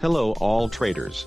Hello all traders.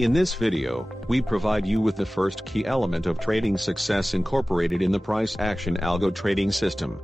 In this video, we provide you with the first key element of trading success incorporated in the price action algo trading system.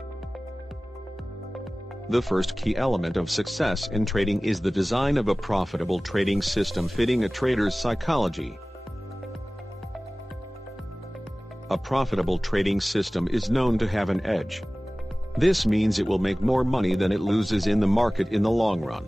The first key element of success in trading is the design of a profitable trading system fitting a trader's psychology. A profitable trading system is known to have an edge. This means it will make more money than it loses in the market in the long run.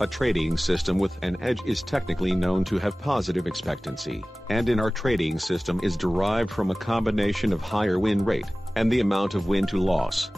A trading system with an edge is technically known to have positive expectancy, and in our trading system is derived from a combination of higher win rate, and the amount of win to loss.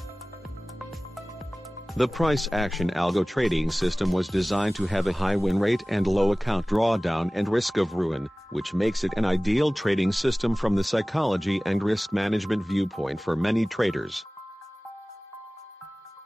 The price action algo trading system was designed to have a high win rate and low account drawdown and risk of ruin, which makes it an ideal trading system from the psychology and risk management viewpoint for many traders.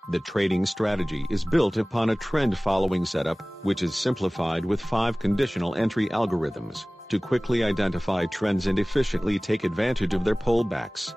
The trading strategy is built upon a trend-following setup, which is simplified with five conditional entry algorithms, to quickly identify trends and efficiently take advantage of their pullbacks.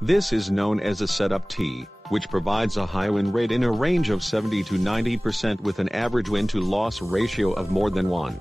This is known as a setup T, which provides a high win rate in a range of 70 to 90% with an average win-to-loss ratio of more than 1.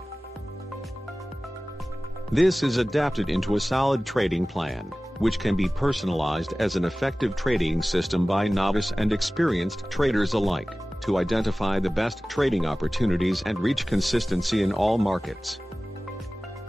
This is adapted into a solid trading plan which can be personalized as an effective trading system by novice and experienced traders alike, to identify the best trading opportunities and reach consistency in all markets.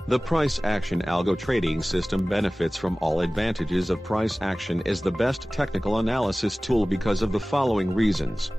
The price action algo trading system benefits from all advantages of price action as the best technical analysis tool because of the following reasons.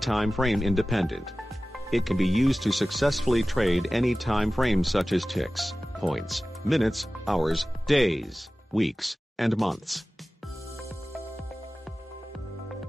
Time frame independent. It can be used to successfully trade any time frame such as ticks, points, minutes, hours, days weeks, and months.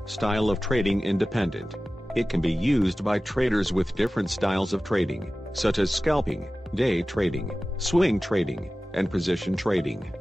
Style of trading independent. It can be used by traders with different styles of trading, such as scalping, day trading, swing trading, and position trading.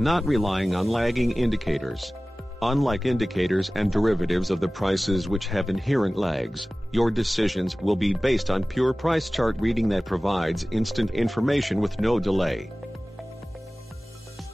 Not relying on lagging indicators. Unlike indicators and derivatives of the prices which have inherent lags, your decisions will be based on pure price chart reading that provides instant information with no delay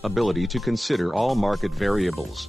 ability to consider all market variables.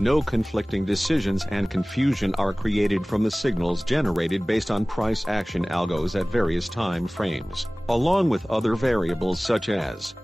No conflicting decisions and confusion are created from the signals generated based on price action algos at various time frames, along with other variables such as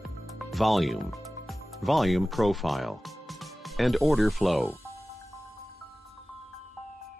volume, volume profile, and order flow.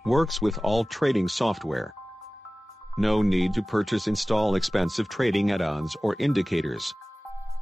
Works with all trading software. No need to purchase install expensive trading add-ons or indicators.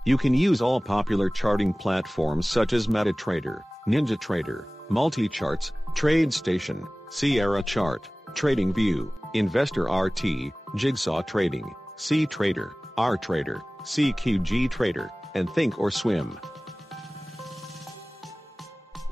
You can use all popular charting platforms such as MetaTrader, NinjaTrader, MultiCharts, TradeStation, Sierra Chart, TradingView, Investor RT, Jigsaw Trading, CTrader, RTrader, CQG Trader, and Think or Swim.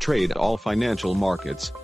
Trade all financial markets.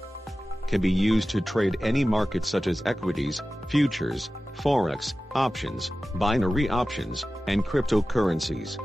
Can be used to trade any market such as equities, futures, forex, options, binary options, and cryptocurrencies.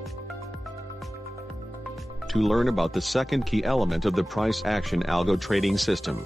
To learn about the second key element of the price action algo trading system,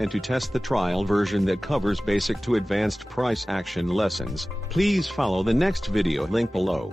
and to test the trial version that covers basic to advanced price action lessons, please follow the next video link below.